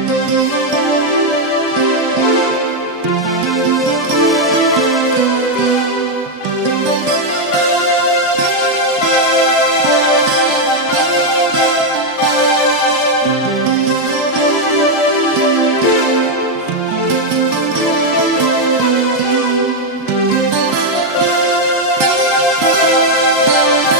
Música